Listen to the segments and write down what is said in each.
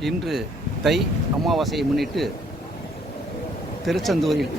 இன்று தை அமாவாசையை முன்னிட்டு திருச்செந்தூரில்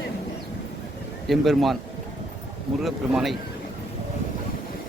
எம்பெருமான் முருகப்பெருமானை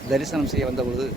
தரிசனம் செய்ய வந்தபொழுது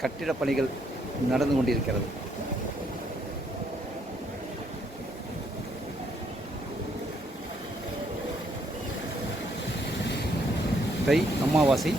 கட்டிடப் பணிகள் நடந்து கொண்டிருக்கிறது. தை அமாவாசை.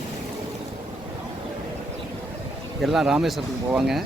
எல்லாம் ராமேஸ்வரத்துக்கு போவாங்க.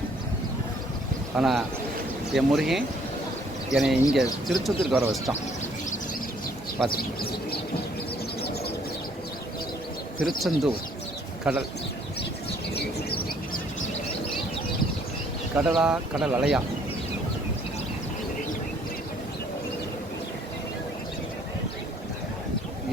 ஆனால் என் முருகன் என்னை இங்கே திருச்செந்தூருக்கு வர வச்சிட்டான். பார்த்து திருச்செந்தூர் கடல். கடலா கடல் அலையா?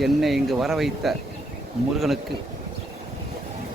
என்னை இங்கு வர வைத்த முருகனுக்கு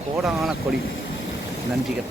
கோடான கொடி நன்றிகள்.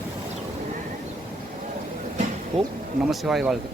ఓం నమ శివాయ వాళ్ళకి